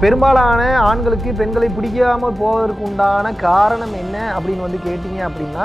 பெரும்பாலான ஆண்களுக்கு பெண்களை பிடிக்காமல் போவதற்கு உண்டான காரணம் என்ன அப்படின்னு வந்து கேட்டிங்க அப்படின்னா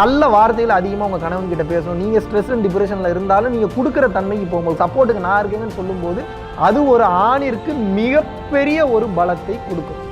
நல்ல வார்த்தைகள் அதிகமாக உங்கள் கணவன் கிட்ட பேசணும். நீங்கள் ஸ்ட்ரெஸ் அண்ட் டிப்ரெஷனில் இருந்தாலும் நீங்கள் கொடுக்குற தன்மைக்கு இப்போ உங்களுக்கு சப்போர்ட்டுக்கு நான் இருக்கேங்கன்னு சொல்லும்போது அது ஒரு ஆணிற்கு மிகப்பெரிய ஒரு பலத்தை கொடுக்கும்.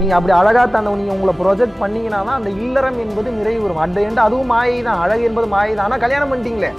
நீங்கள் அப்படி அழகாக தன்னை நீங்கள் உங்களை ப்ரொஜெக்ட் பண்ணீங்கன்னா தான் அந்த இல்லறம் என்பது நிறைவு வரும் அட் எண்ட் அதுவும் மாயை தான் அழகு என்பது மாயை தான் ஆனால் கல்யாணம் பண்ணிட்டீங்களே.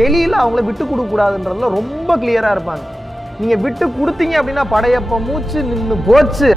வெளியில் அவங்கள விட்டு கொடுக்கக்கூடாதுன்றதுல ரொம்ப கிளியராக இருப்பாங்க. நீங்கள் விட்டு கொடுத்தீங்க அப்படின்னா படையப்ப மூச்சு நின்று போச்சு.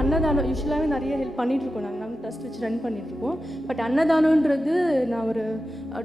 அன்னதானம் யூஸ்வலாகவே நிறைய ஹெல்ப் பண்ணிகிட்ருக்கோம் நாங்கள் நம்ம ட்ரஸ்ட் வச்சு ரன் பண்ணிகிட்ருக்கோம் பட் அன்னதானன்றது நான் ஒரு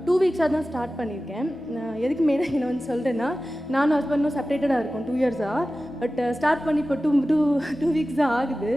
டூ வீக்ஸாக தான் ஸ்டார்ட் பண்ணியிருக்கேன். நான் எதுக்கு மேலே என்ன வந்து சொல்கிறேன்னா நானும் ஹஸ்பண்டும் செப்பரேட்டடாக இருக்கோம் டூ இயர்ஸாக பட் ஸ்டார்ட் பண்ணி இப்போ டூ டூ டூ வீக்ஸ் தான் ஆகுது.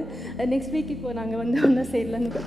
நெக்ஸ்ட் வீக் இப்போ நாங்கள் வந்து ஒன்றா சேரலன்னு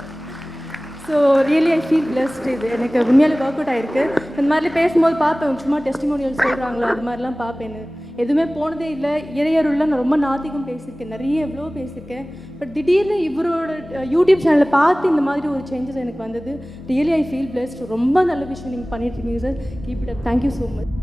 so really I feel blessed இது எனக்கு உண்மையாலே ஒர்க் அவுட் ஆயிருக்கு. இந்த மாதிரி பேசும்போது பார்ப்பேன் சும்மா டெஸ்டிமோனியல் சொல்கிறாங்களோ அது மாதிரிலாம் பார்ப்பேன்னு. எதுவுமே போனதே இல்லை. இறையருள்ள நான் ரொம்ப நாத்திகம் பேசியிருக்கேன். நிறைய எவ்வளோ பேசியிருக்கேன். பட் திடீர்னு இவரோட யூடியூப் சேனலை பார்த்து இந்த மாதிரி ஒரு சேஞ்சஸ் எனக்கு வந்தது. ரியலி ஐ ஃபீல் பிளஸ்ட் ரொம்ப நல்ல விஷயம் நீங்கள் பண்ணிட்டு இருக்கீங்க sir keep it up thank you so much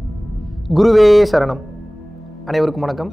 குருவே சரணம். அனைவருக்கும் வணக்கம்.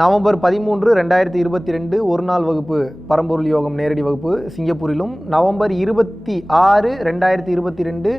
நவம்பர் பதிமூன்று ரெண்டாயிரத்தி இருபத்தி ரெண்டு ஒரு நாள் வகுப்பு பரம்பொருள் யோகம் நேரடி வகுப்பு சிங்கப்பூரிலும். நவம்பர் இருபத்தி ஆறு ரெண்டாயிரத்தி இருபத்தி ரெண்டு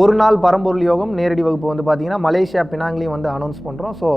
ஒரு நாள் பரம்பொருள் யோகம் நேரடி வகுப்பு வந்து பார்த்தீங்கன்னா மலேசியா பினாங்லையும் வந்து அனௌன்ஸ் பண்ணுறோம் ஸோ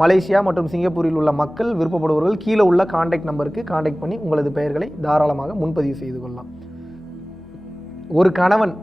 மலேசியா மற்றும் சிங்கப்பூரில் உள்ள மக்கள் விருப்பப்படுபவர்கள் கீழே உள்ள காண்டாக்ட் நம்பருக்கு காண்டாக்ட் பண்ணி உங்களது பெயர்களை தாராளமாக முன்பதிவு செய்து கொள்ளலாம். ஒரு கணவன்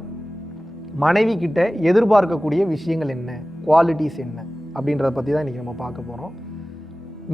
மனைவி கிட்ட எதிர்பார்க்கக்கூடிய விஷயங்கள் என்ன? குவாலிட்டிஸ் என்ன? அப்படின்றத பற்றி தான் இன்றைக்கி நம்ம பார்க்க போகிறோம்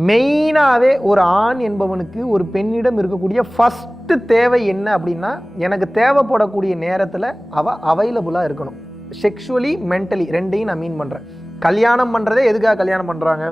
மெயினாகவே ஒரு ஆண் என்பவனுக்கு ஒரு பெண்ணிடம் இருக்கக்கூடிய ஃபஸ்ட்டு தேவை என்ன அப்படின்னா எனக்கு தேவைப்படக்கூடிய நேரத்தில் அவள் அவைலபுளாக இருக்கணும். செக்ஷுவலி மென்டலி ரெண்டையும் நான் மீன் பண்ணுறேன் கல்யாணம் பண்ணுறதே எதுக்காக கல்யாணம் பண்ணுறாங்க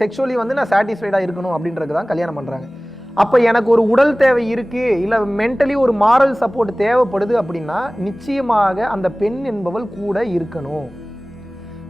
செக்ஷுவலி வந்து நான் சாட்டிஸ்ஃபைடாக இருக்கணும் அப்படின்றது தான் கல்யாணம் பண்ணுறாங்க அப்போ எனக்கு ஒரு உடல் தேவை இருக்குது இல்லை மென்டலி ஒரு மாரல் சப்போர்ட் தேவைப்படுது அப்படின்னா நிச்சயமாக அந்த பெண் என்பவள் கூட இருக்கணும்.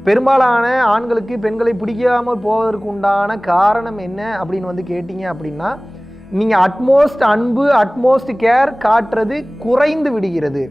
பெரும்பாலான ஆண்களுக்கு பெண்களை பிடிக்காமல் போவதற்கு உண்டான காரணம் என்ன அப்படின்னு வந்து கேட்டிங்க அப்படின்னா நீங்கள் அட்மோஸ்ட் அன்பு அட்மோஸ்ட் கேர் காட்டுறது குறைந்து விடுகிறது.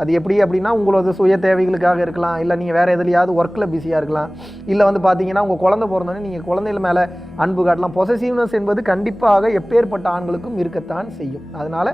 அது எப்படி அப்படின்னா உங்களோட சுய தேவைகளுக்காக இருக்கலாம் இல்லை நீங்கள் வேறு எதுலையாவது ஒர்க்கில் பிஸியாக இருக்கலாம் இல்லை வந்து பார்த்தீங்கன்னா உங்கள் குழந்தை பிறந்தோடனே நீங்கள் குழந்தைகள் மேலே அன்பு காட்டலாம். பொசசிவ்னஸ் என்பது கண்டிப்பாக எப்பேற்பட்ட ஆண்களுக்கும் இருக்கத்தான் செய்யும். அதனால்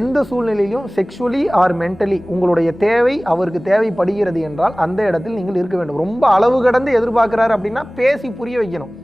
எந்த சூழ்நிலையிலும் செக்ஷுவலி ஆர் மென்டலி உங்களுடைய தேவை அவருக்கு தேவைப்படுகிறது என்றால் அந்த இடத்தில் நீங்கள் இருக்க வேண்டும். ரொம்ப அளவு கடந்து எதிர்பார்க்குறாரு அப்படின்னா பேசி புரிய வைக்கணும்.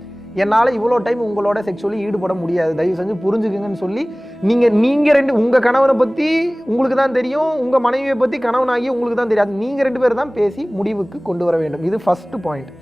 என்னால் இவ்வளோ டைம் உங்களோட செக்ஷுவலி ஈடுபட முடியாது. தயவு செஞ்சு புரிஞ்சுக்குங்கன்னு சொல்லி நீங்கள் நீங்கள் ரெண்டு உங்கள் கணவனை பற்றி உங்களுக்கு தான் தெரியும் உங்கள் மனைவியை பற்றி கணவனாகி உங்களுக்கு தான் தெரியாது. நீங்கள் ரெண்டு பேர் தான் பேசி முடிவுக்கு கொண்டு வர வேண்டும். இது ஃபஸ்ட்டு பாயிண்ட்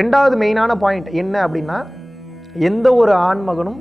ரெண்டாவது மெயினான பாயிண்ட் என்ன அப்படின்னா எந்த ஒரு ஆண்மகனும்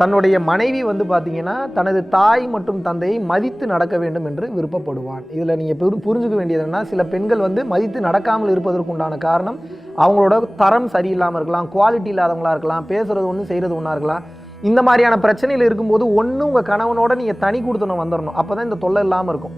தன்னுடைய மனைவி வந்து பார்த்தீங்கன்னா தனது தாய் மற்றும் தந்தையை மதித்து நடக்க வேண்டும் என்று விருப்பப்படுவான் இதில் நீங்கள் புரி புரிஞ்சுக்க வேண்டியது என்னன்னா சில பெண்கள் வந்து மதித்து நடக்காமல் இருப்பதற்கு உண்டான காரணம் அவங்களோட தரம் சரியில்லாமல் இருக்கலாம் குவாலிட்டி இல்லாதவங்களா இருக்கலாம் பேசுகிறது ஒன்று செய்கிறது ஒன்றா இருக்கலாம். இந்த மாதிரியான பிரச்சனையில் இருக்கும்போது ஒன்று உங்கள் கணவனோட நீங்கள் தனி கொடுத்தணும் வந்துடணும் அப்போ தான் இந்த தொல்லை இல்லாமல் இருக்கும்.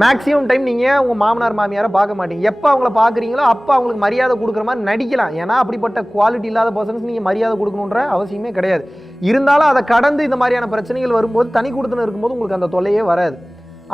மேக்ஸிமம் டைம் நீங்கள் உங்கள் மாமனார் மாமியாரை பார்க்க மாட்டீங்க? எப்போ அவங்கள பார்க்குறீங்களோ அப்போ அவங்களுக்கு மரியாதை கொடுக்குற மாதிரி நடிக்கலாம். ஏன்னா அப்படிப்பட்ட குவாலிட்டி இல்லாத பர்சன்ஸ் நீங்கள் மரியாதை கொடுக்கணுன்ற அவசியமே கிடையாது. இருந்தாலும் அதை கடந்து இந்த மாதிரியான பிரச்சனைகள் வரும்போது தனி கொடுத்துன்னு இருக்கும்போது உங்களுக்கு அந்த தொல்லையே வராது.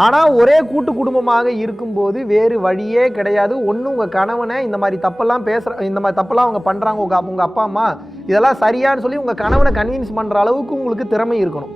ஆனால் ஒரே கூட்டு குடும்பமாக இருக்கும்போது வேறு வழியே கிடையாது. ஒன்று உங்கள் கணவனை இந்த மாதிரி தப்பெல்லாம் பேசுகிற இந்த மாதிரி தப்பெல்லாம் அவங்க பண்ணுறாங்க உங்கள் உங்கள் அப்பா அம்மா இதெல்லாம் சரியான்னு சொல்லி உங்கள் கணவனை கன்வின்ஸ் பண்ணுற அளவுக்கு உங்களுக்கு திறமை இருக்கணும்.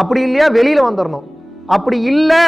அப்படி இல்லையா வெளியில் வந்துடணும் அப்படி இல்லை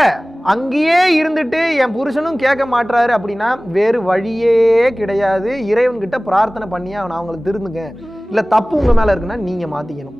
அங்கேயே இருந்துட்டு என் புருஷனும் கேட்க மாட்டுறாரு அப்படின்னா வேறு வழியே கிடையாது. இறைவன்கிட்ட பிரார்த்தனை பண்ணியே அவனை அவங்களுக்கு திருந்துங்க. இல்லை தப்பு உங்கள் மேலே இருக்குன்னா நீங்கள் மாற்றிக்கணும்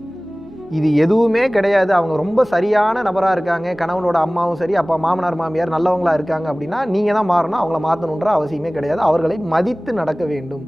இது எதுவுமே கிடையாது. அவங்க ரொம்ப சரியான நபராக இருக்காங்க. கணவனோட அம்மாவும் சரி அப்பா மாமனார் மாமியார் நல்லவங்களா இருக்காங்க அப்படின்னா நீங்கள் தான் மாறணும். அவங்கள மாற்றணுன்ற அவசியமே கிடையாது. அவர்களை மதித்து நடக்க வேண்டும்.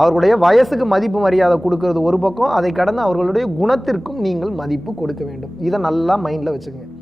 அவர்களுடைய வயசுக்கு மதிப்பு மரியாதை கொடுக்கறது ஒரு பக்கம். அதை கடந்து அவர்களுடைய குணத்திற்கும் நீங்கள் மதிப்பு கொடுக்க வேண்டும். இதை நல்லா மைண்டில் வச்சுக்கோங்க.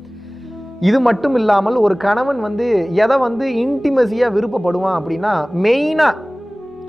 இது மட்டும் இல்லாமல் ஒரு கணவன் வந்து எதை வந்து இன்டிமசியாக விருப்பப்படுவான் அப்படின்னா மெயினாக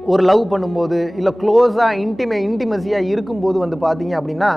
ஒரு லவ் பண்ணும்போது இல்லை க்ளோஸாக இன்டிமே இன்டிமசியாக இருக்கும்போது வந்து பார்த்தீங்க அப்படின்னா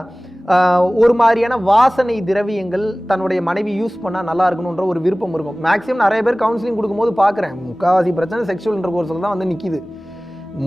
ஒரு மாதிரியான வாசனை திரவியங்கள் தன்னுடைய மனைவி யூஸ் பண்ணால் நல்லா இருக்கணுன்ற ஒரு விருப்பம் இருக்கும். மேக்ஸிமம் நிறைய பேர் கவுன்சிலிங் கொடுக்கும்போது பார்க்குறேன் முக்கால்வாசி பிரச்சனை செக்ஷுவல் இன்டர் கோர்ஸில் தான் வந்து நிற்கிது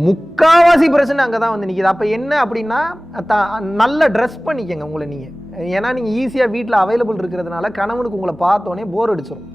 முக்காவாசி பிரச்சனை அங்கே தான் வந்து நிற்கிது அப்போ என்ன அப்படின்னா த நல்ல ட்ரெஸ் பண்ணிக்கங்க உங்களை நீங்கள் ஏன்னா நீங்கள் ஈஸியாக வீட்டில் அவைலபிள் இருக்கிறதுனால கணவனுக்கு உங்களை பார்த்தோன்னே போர் அடிச்சிடும்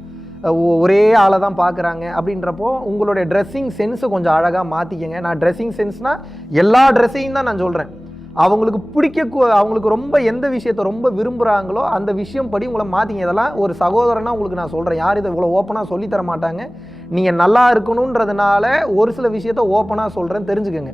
ஒரே ஆளை தான் பார்க்குறாங்க. அப்படின்றப்போ உங்களுடைய ட்ரெஸ்ஸிங் சென்ஸை கொஞ்சம் அழகாக மாற்றிக்கங்க நான் ட்ரெஸ்ஸிங் சென்ஸ்னால் எல்லா ட்ரெஸ்ஸையும் தான் நான் சொல்கிறேன் அவங்களுக்கு பிடிக்க அவங்களுக்கு ரொம்ப எந்த விஷயத்த ரொம்ப விரும்புகிறாங்களோ அந்த விஷயம் படி உங்களை மாற்றிங்க இதெல்லாம் ஒரு சகோதரனா உங்களுக்கு நான் சொல்கிறேன் யார் இதை இவ்வளோ ஓப்பனாக சொல்லித்தர மாட்டாங்க. நீங்கள் நல்லா இருக்கணுன்றதுனால ஒரு சில விஷயத்த ஓப்பனாக சொல்கிறேன் தெரிஞ்சுக்கோங்க.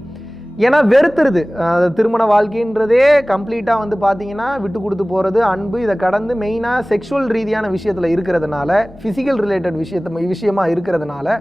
ஏன்னா வெறுத்துருது. திருமண வாழ்க்கைன்றதே கம்ப்ளீட்டாக வந்து பார்த்தீங்கன்னா விட்டு கொடுத்து போகிறது அன்பு இதை கடந்து மெயினாக செக்ஷுவல் ரீதியான விஷயத்தில் இருக்கிறதுனால ஃபிசிக்கல் ரிலேட்டட் விஷயத்த விஷயமா இருக்கிறதுனால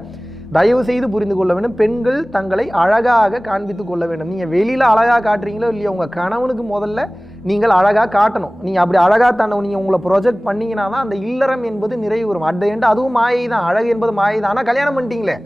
தயவு செய்து புரிந்து கொள்ள வேண்டும். பெண்கள் தங்களை அழகாக காண்பித்து கொள்ள வேண்டும். நீங்கள் வெளியில் அழகாக காட்டுறீங்களோ இல்லையோ உங்கள் கணவனுக்கு முதல்ல நீங்கள் அழகாக காட்டணும். நீங்கள் அப்படி அழகாக தன்னை நீங்கள் உங்களை ப்ரொஜெக்ட் பண்ணீங்கன்னா தான் அந்த இல்லறம் என்பது நிறைவு வரும். அட் எண்ட் அதுவும் மாயை தான் அழகு என்பது மாயை தான் ஆனால் கல்யாணம் பண்ணிட்டீங்களே.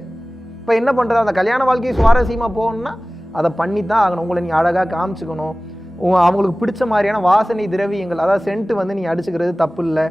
இப்போ என்ன பண்ணுறது அந்த கல்யாண வாழ்க்கையை சுவாரஸ்யமாக போகணும்னா அதை பண்ணி தான் ஆகணும். உங்களை நீங்கள் அழகாக காமிச்சுக்கணும். உ- அவங்களுக்கு பிடிச்ச மாதிரியான வாசனை திரவியங்கள் அதாவது சென்ட் வந்து நீங்கள் அடிச்சுக்கிறது தப்பு இல்லை.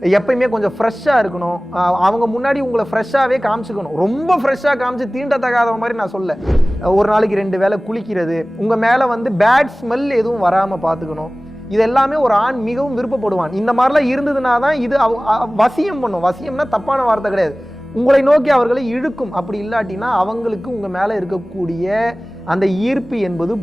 எப்பயுமே கொஞ்சம் ஃப்ரெஷ்ஷாக இருக்கணும். அவங்க முன்னாடி உங்களை ஃப்ரெஷ்ஷாகவே காமிச்சுக்கணும். ரொம்ப ஃப்ரெஷ்ஷாக காமிச்சு தீண்டத்தகாத மாதிரி நான் சொல்ல. ஒரு நாளைக்கு ரெண்டு வேளை குளிக்கிறது உங்கள் மேலே வந்து பேட் ஸ்மெல் எதுவும் வராமல் பார்த்துக்கணும். இது எல்லாமே ஒரு ஆண் மிகவும் விருப்பப்படுவான். இந்த மாதிரிலாம் இருந்ததுனா தான் இது அவ- வசியம் பண்ணும். வசியம்னா தப்பான வார்த்தை கிடையாது. உங்களை நோக்கி அவர்களை இழுக்கும். அப்படி இல்லாட்டினா அவங்களுக்கு உங்கள் மேலே இருக்கக்கூடிய அந்த ஈர்ப்பு என்பது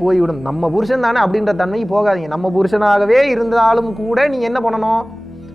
போய்விடும். நம்ம புருஷன் தானே அப்படின்ற தன்மைக்கு போகாதீங்க. நம்ம புருஷனாகவே இருந்தாலும் கூட நீ என்ன பண்ணணும்?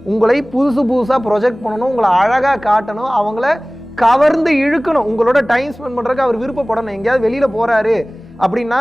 உங்களை புதுசு புதுசாக ப்ரொஜெக்ட் பண்ணணும் உங்களை அழகாக காட்டணும் அவங்கள கவர்ந்து இழுக்கணும். உங்களோட டைம் ஸ்பெண்ட் பண்ணுறதுக்கு அவர் விருப்பப்படணும். எங்கேயாவது வெளியில் போகிறாரு அப்படின்னா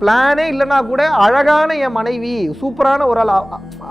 பிளானே இல்லைனா கூட அழகான என் மனைவி சூப்பரான ஒரு ஆள்.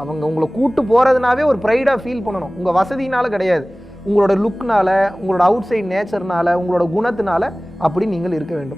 அவங்க உங்களை கூட்டு போகிறதுனாவே ஒரு ப்ரைடாக ஃபீல் பண்ணணும். உங்கள் வசதினால கிடையாது. உங்களோட லுக்னால உங்களோட அவுட் சைட் நேச்சர்னால உங்களோட குணத்தினால அப்படி நீங்கள் இருக்க வேண்டும்.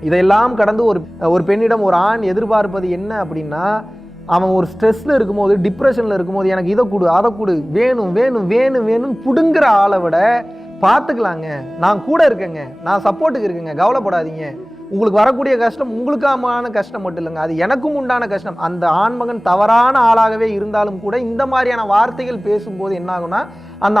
இதையெல்லாம் கடந்து ஒரு ஒரு பெண்ணிடம் ஒரு ஆண் எதிர்பார்ப்பது என்ன அப்படின்னா அவன் ஒரு ஸ்ட்ரெஸ்ல இருக்கும்போது டிப்ரெஷன்ல இருக்கும்போது எனக்கு இதை கொடு அதை கொடு வேணும் வேணும் வேணும் வேணும் புடுங்குற ஆளை விட பார்த்துக்கலாங்க. நான் கூட இருக்கேங்க. நான் சப்போர்ட்டுக்கு இருக்கேங்க. கவலைப்படாதீங்க. உங்களுக்கு வரக்கூடிய கஷ்டம் உங்களுக்காமான கஷ்டம் மட்டும் இல்லைங்க. அது எனக்கும் உண்டான கஷ்டம். அந்த ஆண்மகன் தவறான ஆளாகவே இருந்தாலும் கூட இந்த மாதிரியான வார்த்தைகள் பேசும்போது என்னாகும்னா அந்த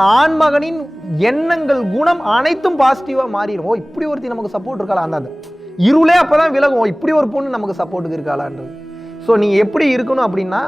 ஆண்மகனின் எண்ணங்கள் குணம் அனைத்தும் பாசிட்டிவாக மாறிடும் ஓ இப்படி ஒருத்தி நமக்கு சப்போர்ட் இருக்காளா? அந்த அந்த இருளே அப்பதான் விலகும். இப்படி ஒரு பொண்ணு நமக்கு சப்போர்ட்டுக்கு இருக்காளான்றது. ஸோ நீங்கள் எப்படி இருக்கணும் அப்படின்னா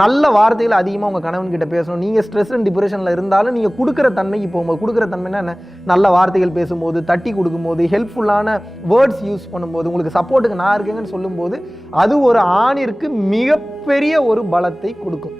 நல்ல வார்த்தைகள் அதிகமாக உங்கள் கணவன்கிட்ட பேசணும். நீங்கள் ஸ்ட்ரெஸ் அண்ட் டிப்ரெஷனில் இருந்தாலும் நீங்கள் கொடுக்குற தன்மைக்கு போகும்போது கொடுக்குற தன்மைனா என்ன? நல்ல வார்த்தைகள் பேசும்போது தட்டி கொடுக்கும்போது ஹெல்ப்ஃபுல்லான வேர்ட்ஸ் யூஸ் பண்ணும்போது உங்களுக்கு சப்போர்ட்டுக்கு நான் இருக்கேங்கன்னு சொல்லும்போது அது ஒரு ஆணிற்கு மிகப்பெரிய ஒரு பலத்தை கொடுக்கும்.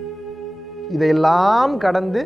இதையெல்லாம் கடந்து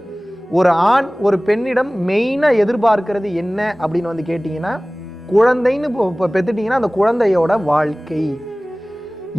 ஒரு ஆண் ஒரு பெண்ணிடம் மெயினாக எதிர்பார்க்கிறது என்ன அப்படின்னு வந்து கேட்டிங்கன்னா குழந்தைன்னு இப்போ பெற்றுட்டிங்கன்னா அந்த குழந்தையோட வாழ்க்கை.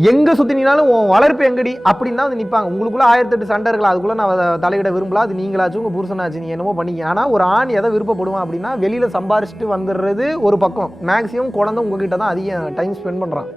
எங்கே சுற்றினாலும் உன் வளர்ப்பு எங்கடி? அப்படின்னு தான் வந்து நிற்பாங்க உங்களுக்குள்ளே ஆயிரத்தெட்டு சண்டை இருக்கலாம் அதுக்குள்ளே நான் தலையிட விரும்பல. அது நீங்களாச்சும் உங்கள் புருஷனாச்சு நீ என்னமோ பண்ணிக்க. ஆனால் ஒரு ஆண் எதை விருப்பப்படுவான் அப்படின்னா வெளியில் சம்பாரிச்சிட்டு வந்துடுறது ஒரு பக்கம். மேக்ஸிமம் குழந்தை உங்ககிட்ட தான் அதிக டைம் ஸ்பெண்ட் பண்ணுறான்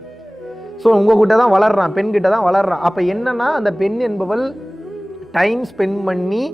ஸோ உங்ககிட்ட தான் வளர்றான் பெண்கிட்ட தான் வளர்றான். அப்போ என்னன்னா அந்த பெண் என்பவள் டைம் ஸ்பெண்ட் பண்ணி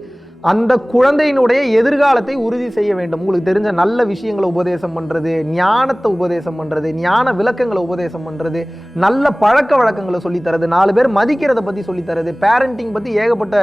அந்த குழந்தையினுடைய எதிர்காலத்தை உறுதி செய்ய வேண்டும். உங்களுக்கு தெரிஞ்ச நல்ல விஷயங்களை உபதேசம் பண்ணுறது ஞானத்தை உபதேசம் பண்ணுறது ஞான விளக்கங்களை உபதேசம் பண்ணுறது நல்ல பழக்க வழக்கங்களை சொல்லித் தரது நாலு பேர் மதிக்கிறத பற்றி சொல்லித் தரது. பேரண்டிங் பற்றி ஏகப்பட்ட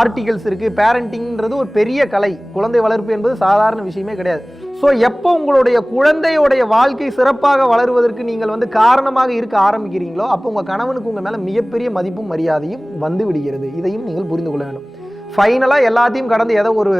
ஆர்டிகல்ஸ் இருக்குது பேரண்டிங்கிறது ஒரு பெரிய கலை. குழந்தை வளர்ப்பு என்பது சாதாரண விஷயமே கிடையாது. ஸோ எப்போ உங்களுடைய குழந்தையுடைய வாழ்க்கை சிறப்பாக வளருவதற்கு நீங்கள் வந்து காரணமாக இருக்க ஆரம்பிக்கிறீங்களோ அப்போ உங்கள் கணவனுக்கு உங்கள் மேலே மிகப்பெரிய மதிப்பும் மரியாதையும் வந்து விடுகிறது. இதையும் நீங்கள் புரிந்து கொள்ள வேண்டும். ஃபைனலாக எல்லாத்தையும் கடந்து ஏதோ ஒரு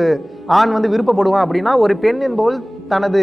ஆண் வந்து விருப்பப்படுவான் அப்படின்னா ஒரு பெண் என்பவள் தனது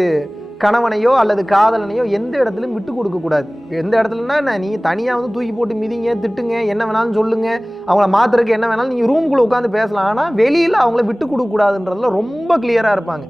கணவனையோ அல்லது காதலனையோ எந்த இடத்துலையும் விட்டு கொடுக்கக்கூடாது எந்த இடத்துலனா என்ன நீ தனியாக வந்து தூக்கி போட்டு மிதிங்க திட்டுங்க என்ன வேணாலும் சொல்லுங்க அவங்கள மாத்துறதுக்கு என்ன வேணாலும் நீங்கள் ரூம்குள்ளே உட்காந்து பேசலாம். ஆனால் வெளியில் அவங்கள விட்டு கொடுக்கக்கூடாதுன்றதுல ரொம்ப கிளியராக இருப்பாங்க.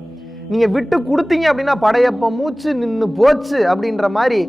நீங்கள் விட்டு கொடுத்தீங்க அப்படின்னா படையப்ப மூச்சு நின்று போச்சு அப்படின்ற மாதிரி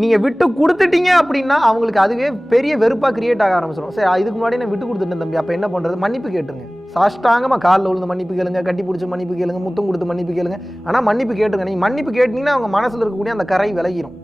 நீங்கள் விட்டு கொடுத்துட்டீங்க அப்படின்னா அவங்களுக்கு அதுவே பெரிய வெறுப்பாக கிரியேட் ஆக ஆரம்பிச்சிடும் சரி இதுக்கு முன்னாடி நான் விட்டு கொடுத்துட்டேன் தம்பி அப்போ என்ன பண்ணுறது மன்னிப்பு கேட்டுருங்க. சாஷ்டாங்கமாக காலில் விழுந்து மன்னிப்பு கேளுங்க கட்டி பிடிச்சி மன்னிப்பு கேளுங்க முத்தம் கொடுத்து மன்னிப்பு கேளுங்க. ஆனால் மன்னிப்பு கேட்டுருங்க. நீங்கள் மன்னிப்பு கேட்டிங்கன்னா அவங்க மனசில் இருக்கக்கூடிய அந்த கரை விலகிடும்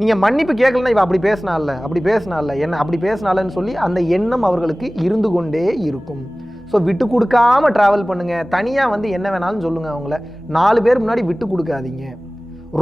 நீங்கள் மன்னிப்பு கேட்கலன்னா இவ அப்படி பேசினால அப்படி பேசினால என்ன அப்படி பேசினாலன்னு சொல்லி அந்த எண்ணம் அவர்களுக்கு இருந்து கொண்டே இருக்கும். ஸோ விட்டு கொடுக்காம ட்ராவல் பண்ணுங்கள் தனியாக வந்து என்ன வேணாலும் சொல்லுங்கள் அவங்கள. நாலு பேர் முன்னாடி விட்டு கொடுக்காதீங்க.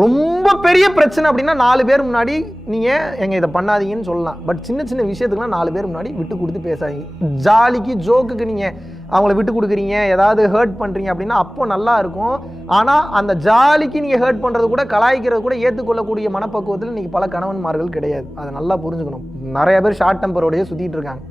ரொம்ப பெரிய பிரச்சனை அப்படின்னா நாலு பேர் முன்னாடி நீங்கள் எங்கள் இதை பண்ணாதீங்கன்னு சொல்லலாம். பட் சின்ன சின்ன விஷயத்துக்குலாம் நாலு பேர் முன்னாடி விட்டு கொடுத்து பேசாதீங்க. ஜாலிக்கு ஜோக்குக்கு நீங்கள் அவங்கள விட்டு கொடுக்குறீங்க ஏதாவது ஹர்ட் பண்ணுறீங்க அப்படின்னா அப்போ நல்லா இருக்கும். ஆனால் அந்த ஜாலிக்கு நீங்கள் ஹர்ட் பண்ணுறது கூட கலாய்க்கிறது கூட ஏற்றுக்கொள்ளக்கூடிய மனப்பக்குவத்தில் இன்றைக்கி பல கணவன்மார்கள் கிடையாது. அதை நல்லா புரிஞ்சுக்கணும். நிறைய பேர் ஷார்ட் டெம்பரோடையே சுற்றிட்டு இருக்காங்க.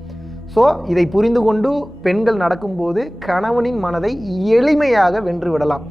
ஸோ இதை புரிந்து கொண்டு பெண்கள் நடக்கும்போது கணவனின் மனதை எளிமையாக வென்று விடலாம்.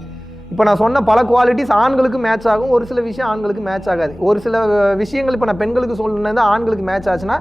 இப்போ நான் சொன்ன பல குவாலிட்டிஸ் ஆண்களுக்கு மேட்ச் ஆகும். ஒரு சில விஷயம் ஆண்களுக்கு மேட்ச் ஆகாது. ஒரு சில விஷயங்கள் இப்போ நான் பெண்களுக்கு சொன்னது ஆண்களுக்கு மேட்ச் ஆச்சுன்னா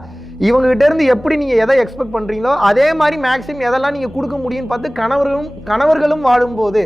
இவங்க இருந்து எப்படி நீங்கள் எதை எக்ஸ்பெக்ட் பண்ணுறீங்களோ அதே மாதிரி மேக்ஸிமம் எதெல்லாம் நீங்கள் கொடுக்க முடியும்னு பார்த்து கணவர்களும் கணவர்களும் வாழும்போது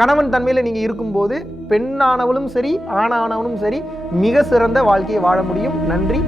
கணவன் தன்மையில் நீங்கள் இருக்கும்போது பெண்ணானவளும் சரி ஆணானவனும் சரி மிக சிறந்த வாழ்க்கையை வாழ முடியும். நன்றி.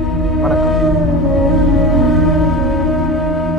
வணக்கம்.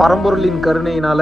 பரம்பொருளின் கருணையினால